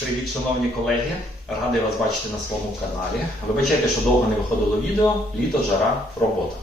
Привіт, шановні колеги! Радий вас бачити на своєму каналі. Вибачайте, що довго не виходило відео, літо, жара, робота.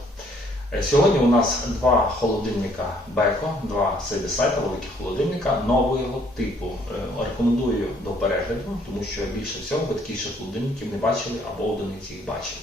Е, Сьогодні у нас два холодильника Беко, два сайта, великі холодильника нового типу. Е, Рекомендую до перегляду, тому що більше всього ви таких холодильників не бачили або одиниці їх бачили.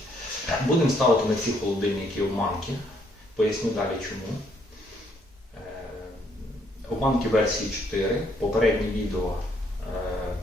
Будемо ставити на ці холодильники обманки. Поясню далі чому. Е, Обманки версії 4. Попереднє відео е,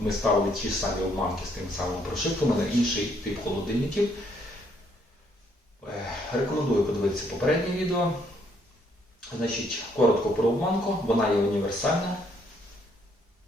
ми ставили ті самі обманки з тим самим прошивками на інший тип холодильників. Е, Рекомендую подивитися попереднє відео. Значить, коротко про обманку. Вона є універсальна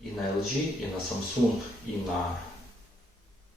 і на LG, і на Samsung, і на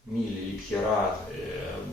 Мілі, Ліп'єра,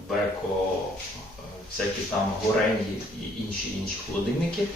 Беко, е, всякі там Гореньї і інші інші холодильники.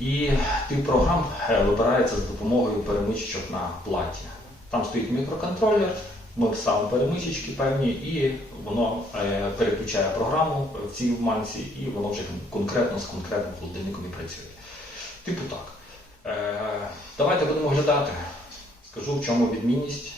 І тип програм е, вибирається з допомогою перемичечок на платі. Там стоїть мікроконтролер, ми ставимо перемичечки певні, і воно е, переключає програму в цій обманці, і воно вже конкретно з конкретним холодильником і працює. Типу так. Е, давайте будемо оглядати. Скажу, в чому відмінність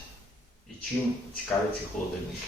і чим цікаві ці холодильники.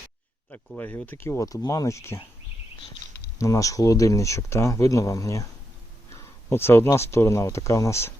Так, колеги, отакі от обманочки на наш холодильничок, так? Видно вам, ні? Оце одна сторона, отака у нас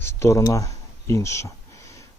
сторона інша.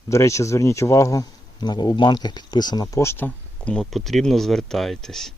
До речі, зверніть увагу, на обманках підписана пошта. Кому потрібно, звертайтесь.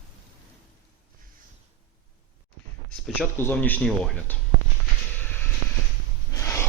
Спочатку зовнішній огляд.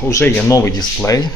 Уже є новий дисплей.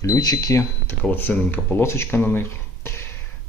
Ключики, така от синенька полосочка на них.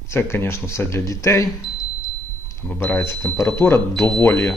Це, звісно, все для дітей. Вибирається температура. Доволі,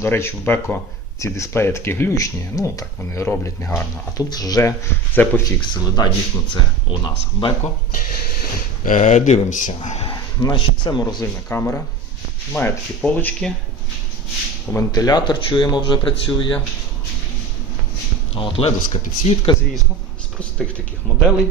до речі, в Беко ці дисплеї такі глючні, ну так вони роблять негарно. А тут вже це пофіксили. Да, дійсно, це у нас Беко. Е, дивимося. Значить, це морозильна камера. Має такі полочки. Вентилятор чуємо вже працює. От ледовська підсвітка, звісно, з простих таких моделей.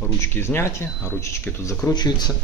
Ручки зняті, а ручечки тут закручуються.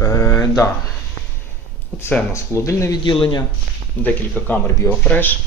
Е, да. Оце у нас холодильне відділення, декілька камер BioFresh.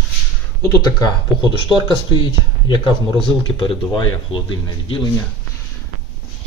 Отут така, походу, шторка стоїть, яка з морозилки передуває в холодильне відділення.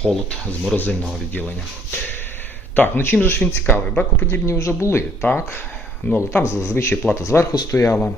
Холод з морозильного відділення. Так, ну чим же ж він цікавий? Бекоподібні вже були, так? Ну, але там зазвичай плата зверху стояла,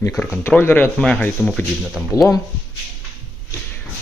мікроконтролери від Мега і тому подібне там було.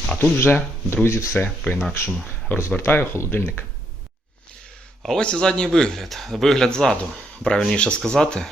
А тут вже, друзі, все по-інакшому. Розвертаю холодильник. А ось і задній вигляд. Вигляд ззаду, правильніше сказати.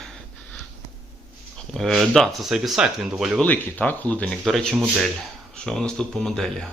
Е, да, це сайбісайт, він доволі великий, так, холодильник. До речі, модель. Що у нас тут по моделі?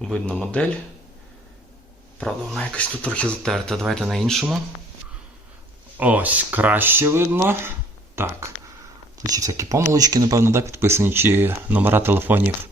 Видно модель. Правда, вона якась тут трохи затерта. Давайте на іншому. Ось, краще видно. Так. Тут всякі помилочки, напевно, да, підписані, чи номера телефонів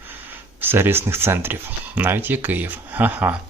сервісних центрів. Навіть є Київ. Ага.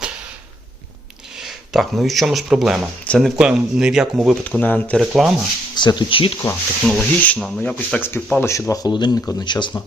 Так, ну і в чому ж проблема? Це ні в, коєму, ні в якому випадку не антиреклама. Все тут чітко, технологічно. Ну якось так співпало, що два холодильника одночасно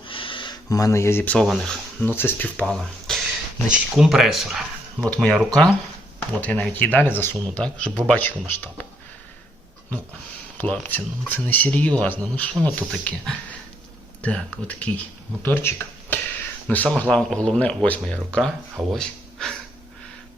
в мене є зіпсованих. Ну це співпало. Значить, компресор. От моя рука. От я навіть її далі засуну, так? Щоб ви бачили масштаб. Ну, хлопці, ну це не серйозно. Ну що то таке? Так, отакий моторчик. Ну і саме головне, ось моя рука, а ось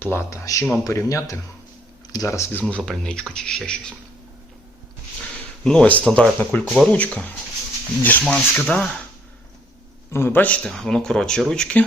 плата. З чим вам порівняти? Зараз візьму запальничку чи ще щось. Ну, ось стандартна кулькова ручка. Дішманська, да? Ну, ви бачите, воно коротше ручки.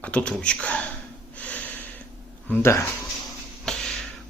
А тут ручка. Да.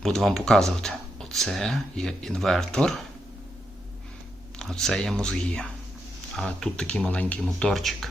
Буду вам показувати. Оце є інвертор. Оце є мозги. А тут такий маленький моторчик.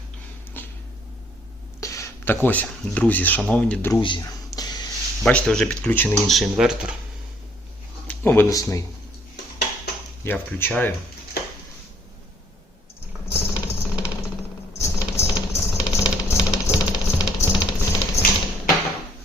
Так ось, друзі, шановні друзі. Бачите, вже підключений інший інвертор. Ну, виносний. Я включаю.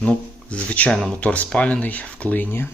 Ну, звичайно, мотор спалений в клині.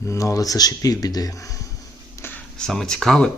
Ну, але це ще півбіди. Саме цікаве,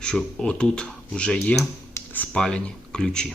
що отут вже є спалені ключі.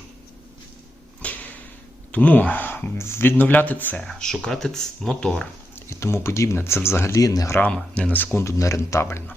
Тому відновляти це, шукати мотор і тому подібне, це взагалі не грама, не на секунду не рентабельно.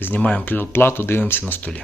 Знімаємо плату, дивимося на столі.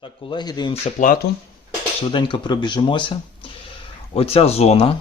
Так, колеги, дивимося плату. швиденько пробіжимося. Оця зона,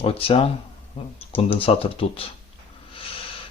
оця, конденсатор тут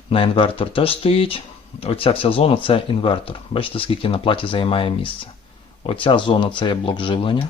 на інвертор теж стоїть. Оця вся зона це інвертор. Бачите, скільки на платі займає місце. Оця зона це є блок живлення.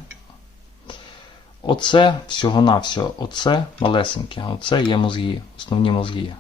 Оце всього-навсього, оце малесеньке, оце є мозги, основні мозги.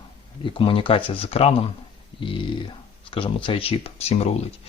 І комунікація з екраном, і, скажімо, цей чіп всім рулить.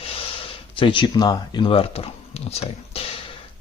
Цей чіп на інвертор. Оцей.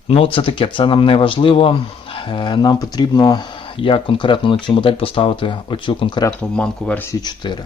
Ну, це таке, це нам не важливо. Е, Нам потрібно, як конкретно на цю модель поставити оцю конкретну обманку версії 4.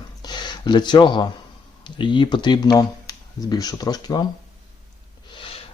Для цього її потрібно збільшу трошки вам.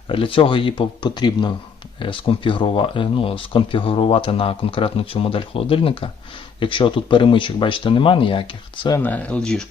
Для цього її потрібно е, сконфігурувати, ну, сконфігурувати на конкретну цю модель холодильника. Якщо тут перемичок, бачите, нема ніяких, це не LG.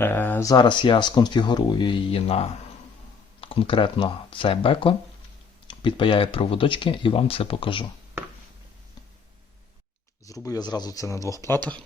Е, Зараз я сконфігурую її на конкретно це беко, підпаяю проводочки і вам це покажу. Зробив я зразу це на двох платах.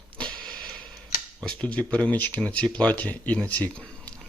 Ось тут дві перемички на цій платі і на цій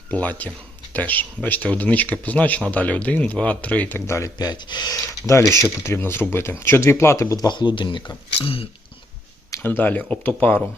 платі теж. Бачите, одиничка позначена, далі 1, 2, 3 і так далі, 5. Далі що потрібно зробити? Що дві плати, бо два холодильника. Далі оптопару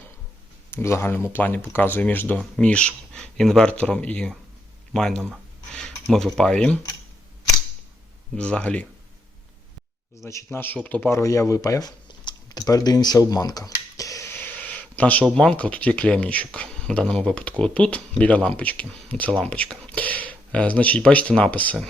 в загальному плані показую між, до- між інвертором і майном ми випаюємо. Взагалі. Значить, нашу оптопару я випаяв. Тепер дивимося обманка. Наша обманка, тут є клемничок. В даному випадку отут, біля лампочки. Це лампочка. Е, Значить, бачите написи.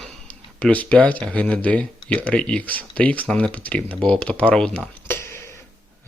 Плюс 5, ГНД і RX. TX нам не потрібно, бо оптопара одна.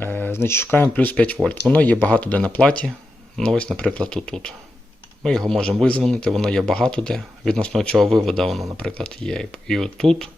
Е, Значить, шукаємо плюс 5 вольт. Воно є багато де на платі. Ну, ось, наприклад, тут. тут. Ми його можемо визвонити, воно є багато де. Відносно цього виводу, воно, наприклад, є і отут.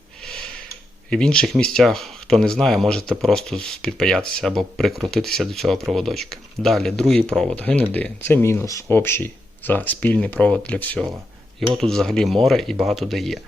І в інших місцях, хто не знає, можете просто підпаятися або прикрутитися до цього проводочка. Далі, другий провод, ГНД. Це мінус общий за спільний провод для всього. Його тут взагалі море і багато де є.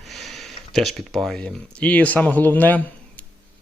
Теж підпаюємо. І саме головне,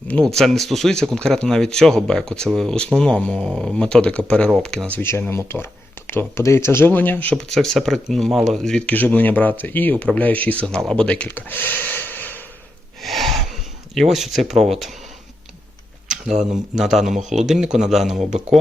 ну, це не стосується конкретно навіть цього беку, це в основному методика переробки на звичайний мотор. Тобто подається живлення, щоб це все ну, мало звідки живлення брати, і управляючий сигнал або декілька. І ось цей провод на даному, холодильнику, на даному БК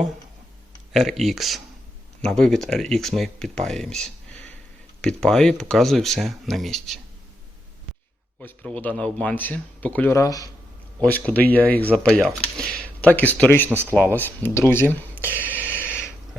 RX. На вивід RX ми підпаюємося. Підпаю, показую все на місці. Ось провода на обманці по кольорах. Ось куди я їх запаяв. Так історично склалось, друзі.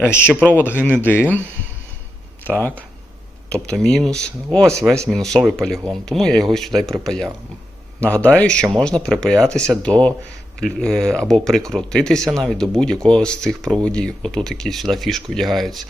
Е, Що провод ГНД. Так. Тобто мінус. Ось весь мінусовий полігон. Тому я його сюди припаяв. Нагадаю, що можна припаятися до або прикрутитися навіть до будь-якого з цих проводів. Отут які сюди фішку вдягаються.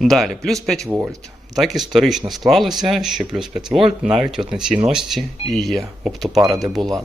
Далі, плюс 5 вольт. Так історично склалося, що плюс 5 вольт навіть от на цій носці і є оптопара, де була.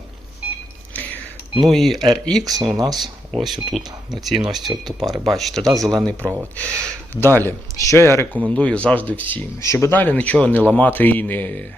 Ну і RX у нас ось отут, на цій носці оптопари. Бачите, да, зелений провод. Далі, що я рекомендую завжди всім? Щоб далі нічого не ламати і не е,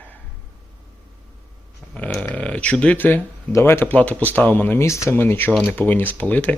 чудити, давайте плату поставимо на місце, ми нічого не повинні спалити.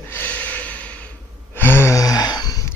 Е,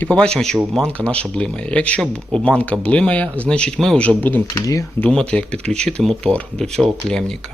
І побачимо, чи обманка наша блимає. Якщо обманка блимає, значить ми вже будемо тоді думати, як підключити мотор до цього клемніка.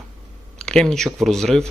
Клемнічок в розрив.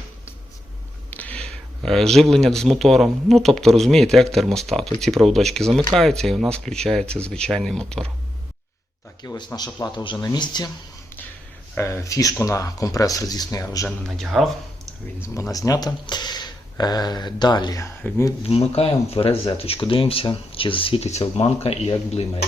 Е, Живлення з мотором. Ну, тобто, розумієте, як термостат. Ці проводочки замикаються і у нас включається звичайний мотор. Так, і ось наша плата вже на місці. Е, Фішку на компресор, звісно, я вже не надягав, вона знята. Е, Далі вмі- вмикаємо в розеточку, дивимося, чи засвітиться обманка і як блимає.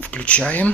Включаємо.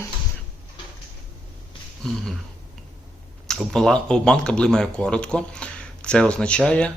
Обмала- Обманка блимає коротко. Це означає,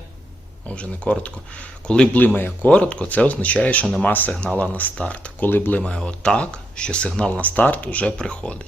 вже не коротко. Коли блимає коротко, це означає, що нема сигнала на старт. Коли блимає отак, що сигнал на старт вже приходить.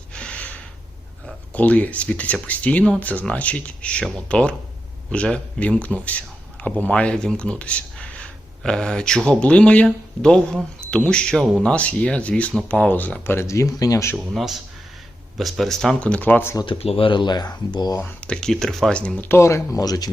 Коли світиться постійно, це значить, що мотор вже вімкнувся або має вімкнутися. Е, Чого блимає довго? Тому що у нас є, звісно, пауза перед вімкненням, щоб у нас без перестанку не клацало теплове реле, бо такі трифазні мотори можуть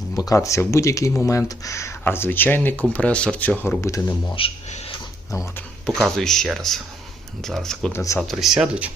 вмикатися в будь-який момент, а звичайний компресор цього робити не може. От. Показую ще раз. Зараз конденсатори сядуть.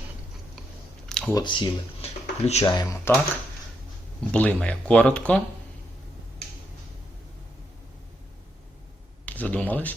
От сіли. Включаємо так. блимає коротко. Задумались.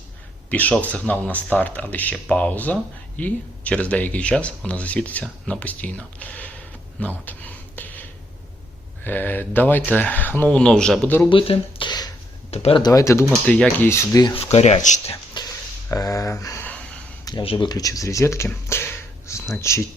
Пішов сигнал на старт, але ще пауза, і через деякий час вона засвітиться на постійно. Ну, от. Е, давайте, ну воно вже буде робити. Тепер давайте думати, як її сюди вкарячити. Е, я вже виключив з розетки. Значить,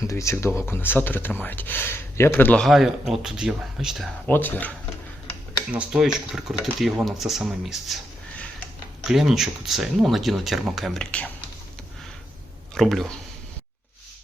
дивіться, як довго конденсатори тримають. Я предлагаю, от тут є, бачите, отвір, на стоєчку прикрутити його на це саме місце. Клемничок оцей, ну, надіну термокембрики. Роблю.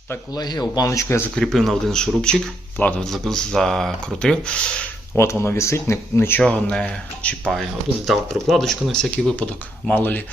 Так, колеги, у я закріпив на один шурупчик, плату закрутив. От воно висить, нічого не чіпає. Дав прокладочку на всякий випадок, мало лі.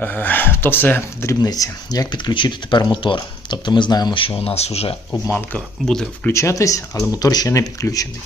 Е, То все дрібниці. Як підключити тепер мотор? Тобто ми знаємо, що у нас вже обманка буде включатись, але мотор ще не підключений.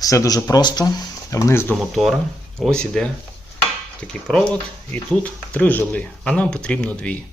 Все дуже просто. Вниз до мотора. Ось іде такий провод, і тут три жили, а нам потрібно дві.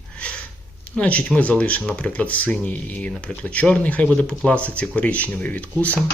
Значить, ми залишимо, наприклад, синій і, наприклад, чорний, хай буде по класиці, коричневий відкусимо.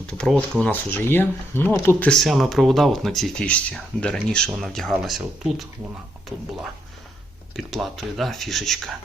Тобто проводка у нас вже є. Ну а тут те саме провода от на цій фішці, де раніше вона вдягалася отут, вона тут була під платою, да, фішечка.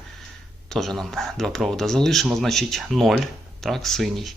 Теж нам два провода залишимо, значить 0, так, синій.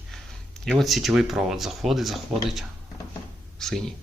І от сітєвий провод заходить, заходить синій.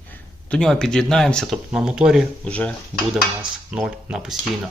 До нього під'єднаємося, тобто на моторі вже буде у нас 0 на постійно.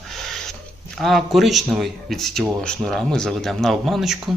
А коричневий від сітєвого шнура ми заведемо на обманочку,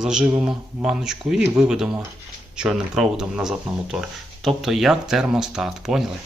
заживемо обманочку і виведемо чорним проводом назад на мотор. Тобто як термостат, поняли?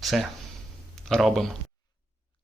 Все, робимо.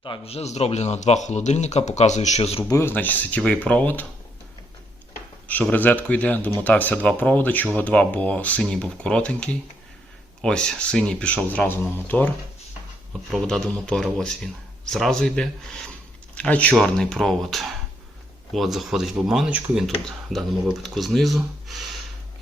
Так, вже зроблено два холодильника, показую, що я зробив. Значить, сетєвий провод, що в розетку йде, домотався два проводи. Чого два, бо синій був коротенький. Ось синій пішов зразу на мотор. От провода до мотора, ось він. Зразу йде. А чорний провод от, заходить в обманочку, він тут в даному випадку знизу.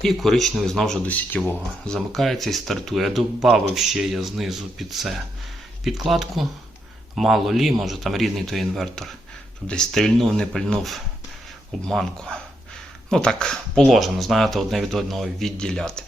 І коричневий знову ж до сітєвого. Замикається і стартує. Добавив ще я знизу під це підкладку. Мало лі, може там рідний той інвертор. Щоб десь стрільнув, не пальнув обманку. Ну так, положено, знаєте, одне від одного відділяти.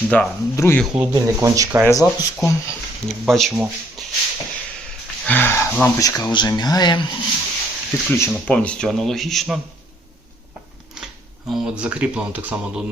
Да, другий холодильник він чекає запуску. Як бачимо, лампочка вже мігає. Підключено повністю аналогічно. От, закріплено так само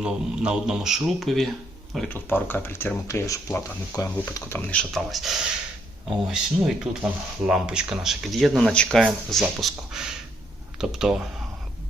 на одному шурупові. Ну і тут пару капель термоклею, щоб плата ні в коєму випадку там не шаталась. Ось, ну і тут вон лампочка наша під'єднана, чекаємо запуску. Тобто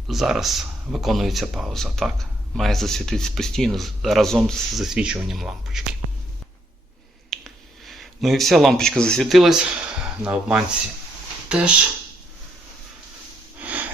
зараз виконується пауза, так? Має засвітитися постійно разом з засвічуванням лампочки. Ну і вся лампочка засвітилась на обманці теж.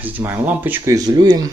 Знімаємо лампочку, ізолюємо.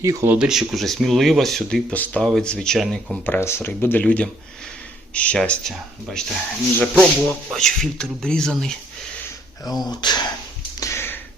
І холодильщик уже сміливо сюди поставить звичайний компресор. І буде людям щастя. Бачите, він вже пробував, бачу, фільтр обрізаний. От.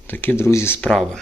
Такі, друзі, справи.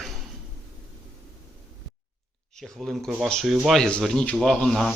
Ще хвилинкою вашої уваги. Зверніть увагу на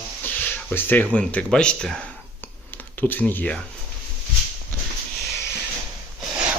ось цей гвинтик. Бачите? Тут він є.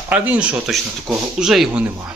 А в іншого точно такого вже його нема.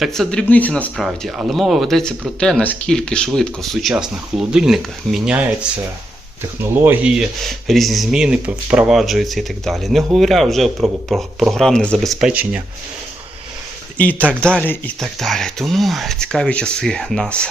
Так це дрібниці насправді, але мова ведеться про те, наскільки швидко в сучасних холодильниках міняються технології, різні зміни впроваджуються і так далі. Не говоря вже про, про програмне забезпечення і так далі. і так далі. Тому цікаві часи нас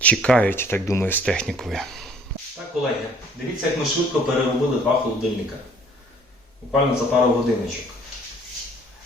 чекають, так думаю, з технікою. Так, колеги, дивіться, як ми швидко переробили два холодильника. Буквально за пару годиночок.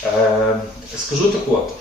Е, скажу так от.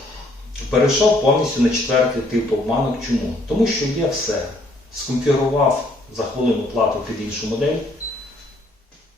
Перейшов повністю на четвертий тип обманок. Чому? Тому що є все. Сконфігурував за хвилину плату під іншу модель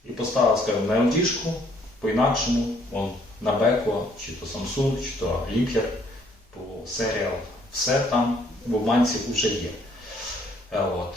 і поставив, скажімо, на MD-шку по-інакшому, на Beko, чи то Samsung, чи то Liebherr, по Serial. Все там в обманці вже є. Е, От.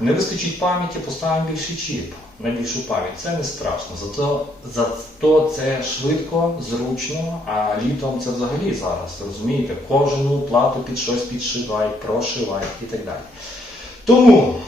Не вистачить пам'яті, поставимо більший чіп на більшу пам'ять. Це не страшно. Зато, зато це швидко, зручно, а літом це взагалі зараз. Розумієте, кожну плату під щось підшивай, прошивай і так далі. Тому,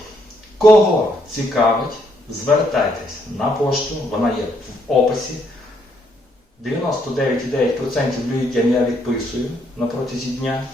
кого цікавить, звертайтесь на пошту, вона є в описі. 99,9% людям я відписую на протязі дня.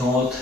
От.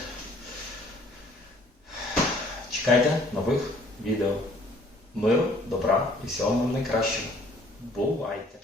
Чекайте нових відео. Миру, добра і всього вам найкращого. Бувайте!